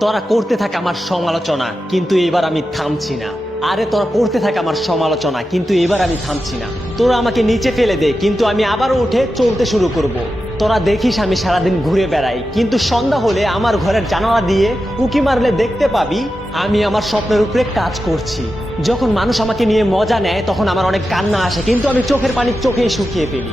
তোরা করতে থাকে আমার সমালোচনা, কিন্তু এবার আমি থামছি না আরে, তোরা পড়তে থাকে আমার সমালোচনা, কিন্তু এবার আমি থামছি না তোরা আমাকে নিচে ফেলে দে, কিন্তু আমি আবারও উঠে চলতে শুরু করব। তোরা দেখিস আমি সারাদিন ঘুরে বেড়াই। কিন্তু সন্ধ্যা হলে আমার ঘরের জানালা দিয়ে উকি মারলে দেখতে পাবি, আমি আমার স্বপ্নের উপরে কাজ করছি। যখন মানুষ আমাকে নিয়ে মজা নেয়, তখন আমার অনেক কান্না আসে, কিন্তু আমি চোখের পানি চোখে শুকিয়ে ফেলি।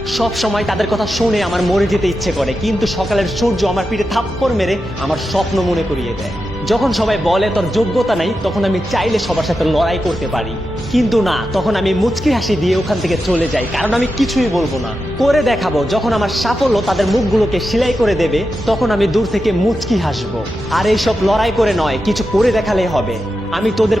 সব সময় তাদের কথা শুনে আমার মরে যেতে ইচ্ছে করে, কিন্তু সকালের সূর্য আমার পিঠে থাপ্পড় মেরে আমার স্বপ্ন মনে করিয়ে দেয়। যখন সবাই বলে তোর যোগ্যতা নাই, তখন আমি চাইলে সবার সাথে লড়াই করতে পারি। কিন্তু না, তখন আমি মুচকি হাসি দিয়ে ওখান থেকে চলে যাই, কারণ আমি কিছুই বলব না। করে দেখাবো, যখন আমার সাফল্য তাদের মুখগুলোকে সেলাই করে দেবে, তখন আমি দূর থেকে মুচকি হাসবো। আর এইসব লড়াই করে নয়, কিছু করে দেখালেই হবে। আমি তোদের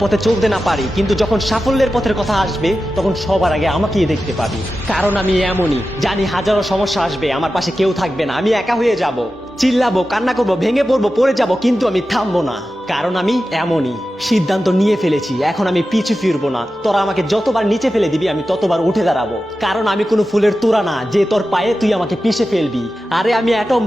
পথে চলতে না পারি, কিন্তু যখন সাফল্যের পথের কথা আসবে, তখন সবার আগে আমাকেই দেখতে পাবি। কারণ আমি এমনই, জানি হাজারো সমস্যা আসবে, আমার পাশে কেউ থাকবে না, আমি একা হয়ে যাব। চিল্লাবো, কান্না করব, ভেঙে পড়ব, পড়ে যাব, কিন্তু আমি থামবো না। কারণ আমি এমনই। সিদ্ধান্ত নিয়ে ফেলেছি, এখন আমি পিছু ফিরবো না। তোরা আমাকে যতবার নিচে ফেলে দিবি, আমি ততবার উঠে দাঁড়াবো। কারণ আমি কোনো ফুলের তোরা না, যে তোর পায়ে তুই আমাকে পিষে ফেলবি। আরে আমি অ্যাটম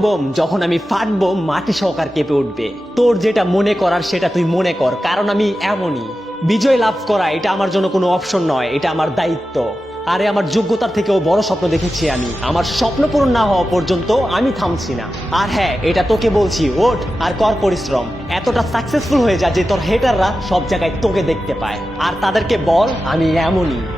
বোম যখন আমি ফাটবো মাটি সহকার কেঁপে উঠবে। তোর যেটা মনে করার, সেটা তুই মনে কর, কারণ আমি এমনই। বিজয় লাভ করা, এটা আমার জন্য কোনো অপশন নয়, এটা আমার দায়িত্ব। আরে আমার যোগ্যতার থেকেও বড় স্বপ্ন দেখেছি আমি। আমার স্বপ্ন পূরণ না হওয়া পর্যন্ত আমি থামছি না। আর হ্যাঁ এটা তোকে বলছি, ওঠ আর কর পরিশ্রম। এতটা সাকসেসফুল হয়ে যা যে তোর হেটাররা সব জায়গায় তোকে দেখতে পায়। আর তাদেরকে বল, আমি এমনই।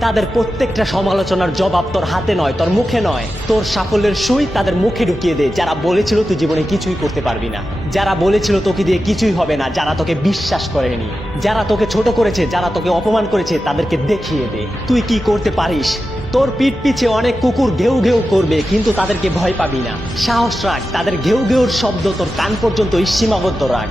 তাদের প্রত্যেকটা সমালোচনার জবাব তোর হাতে নয়, তোর মুখে নয়। তোর সাফল্যের সুই তাদের মুখে ঢুকিয়ে দে। যারা বলেছিল তুই জীবনে কিছুই করতে পারবি না। যারা বলেছিল তোকে দিয়ে কিছুই হবে না, যারা তোকে বিশ্বাস করেনি। যারা তোকে ছোট করেছে, যারা তোকে অপমান করেছে, তাদেরকে দেখিয়ে দে। তুই কি করতে পারিস? তোর পিঠ পিছে অনেক কুকুর ঘেউ ঘেউ করবে, কিন্তু তাদেরকে ভয় পাবি না। সাহস রাখ, তাদের ঘেউ ঘেউর শব্দ তোর কান পর্যন্ত সীমাবদ্ধ রাখ।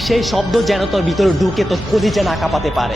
সেই শব্দ যেন তোর ভিতরে ঢুকে তোর কলিজা না কাঁপাতে পারে।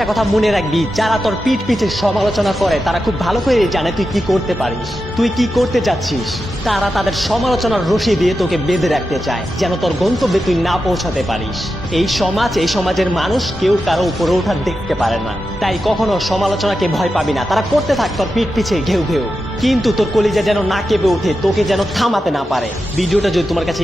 একটা কথা মনে রাখবি, যারা তোর পিঠ পিছে সমালোচনা করে, তারা খুব ভালো করে জানে তুই কি করতে পারিস। তুই কি করতে চাচ্ছিস? তারা তাদের সমালোচনার রশি দিয়ে তোকে বেঁধে রাখতে চায়, যেন তোর গন্তব্যে তুই না পৌঁছাতে পারিস। এই সমাজ, এই সমাজের মানুষ কেউ কারও উপরে ওঠার দেখতে পারে না। তাই কখনো সমালোচনাকে ভয় পাবি না। তারা করতে থাক, তোর পিঠ পিছে ঘেউ ঘেউ। কিন্তু তোর কলিজা যেন না কেঁপে ওঠে, তোকে যেন থামাতে না পারে। ভিডিওটা যদি তোমার কাছে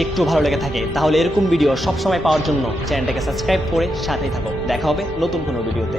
একটু ভালো লেগে থাকে, তাহলে এরকম ভিডিও সবসময় পাওয়ার জন্য চ্যানেলটাকে সাবস্ক্রাইব করে সাথেই থাকো। দেখা হবে নতুন কোনো ভিডিওতে।